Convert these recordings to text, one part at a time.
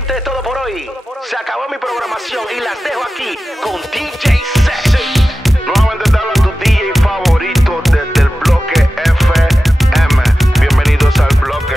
gente, es todo por hoy. Se acabó mi programación y las dejo aquí con DJ Sexy. Nuevamente te habla tu DJ favorito desde el bloque FM. Bienvenidos al bloque.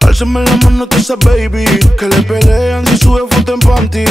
Álzame la mano a esa baby Que le pelean si sube foto en panty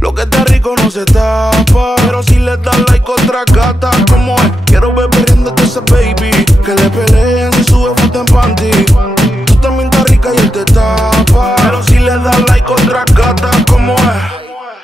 Lo que está rico no se tapa Pero si le das like otra gata Como es, quiero ver a esa baby Que le pelean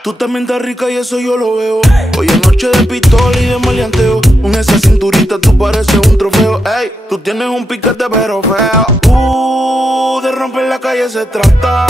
Tú también estás rica y eso yo lo veo. Hoy es noche de pistola y de maleanteo. Con esa cinturita tú pareces un trofeo. Ey, tú tienes un piquete pero feo. Uh, de romper la calle se trata.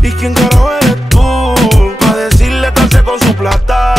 ¿Y quién carajo eres tú? Pa' decirle que con su plata.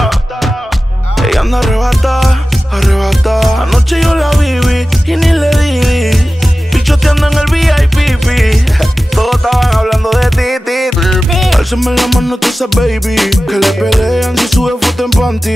Álzame la mano a esa baby Que le pelean si sube foto en panty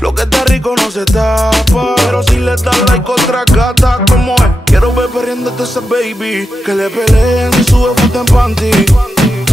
Lo que está rico no se tapa Pero si le das like otra gata Como es, quiero ver perdiendo esa baby Que le pelean si sube foto en panty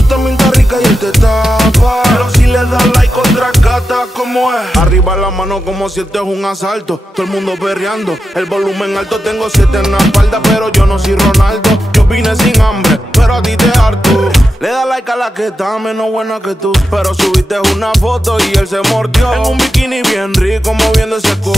también está rica y él te tapa. Pero si le das like otra gata, como es? Arriba la mano como si esto es un asalto. Todo el mundo perreando, el volumen alto. Tengo siete en la espalda, pero yo no soy Ronaldo. Yo vine sin hambre, pero a ti te harto. Le da like a la que está menos buena que tú. Pero subiste una foto y él se mordió. En un bikini bien rico, moviendo ese cu.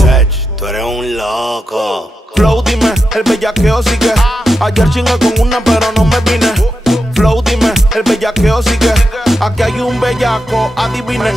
tú eres un loco. Flow, dime, el bellaqueo sigue. Ayer chingué con una, pero no me vine. Flow, dime, el bellaqueo sigue. Aquí hay un bellaco, adivinen.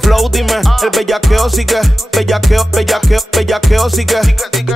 Flow, dime, el bellaqueo sigue. Bellaqueo, bellaqueo, bellaqueo sigue.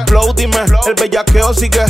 Flow, dime, el bellaqueo sigue.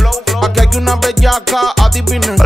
Aquí hay una bellaca, adivinen.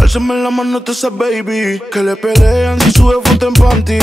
Álzame la mano a esa baby. Que le pelean si sube foto en panty.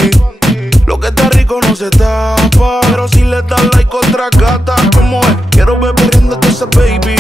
Lo que está rico no se tapa. Pero si le das like otra gata, como es? Quiero ver a esa baby.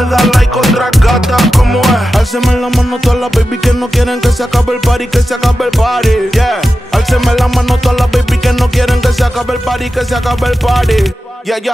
Le das like otra gata, como es? La mano todas las baby que no quieren que se acabe el party, que se acabe el party. Yeah. Álceme la mano todas las baby que no quieren que se acabe el party, que se acabe el party. Yeah, yeah.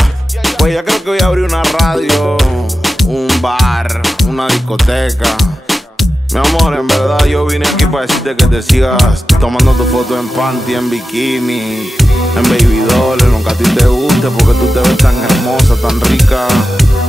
Pues ya creo que voy a abrir una radio, un bar, una discoteca. Mi amor, en verdad yo vine aquí para decirte que te sigas tomando tu foto en panty, en bikini, en baby doll, en lo que a ti te guste, porque tú te ves tan hermosa, tan rica.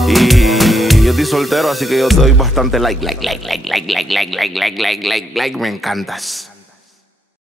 Y yo estoy soltero, así que yo te doy bastante like, like, like, like, like, like, like, like, like, like, like, like, me encantas.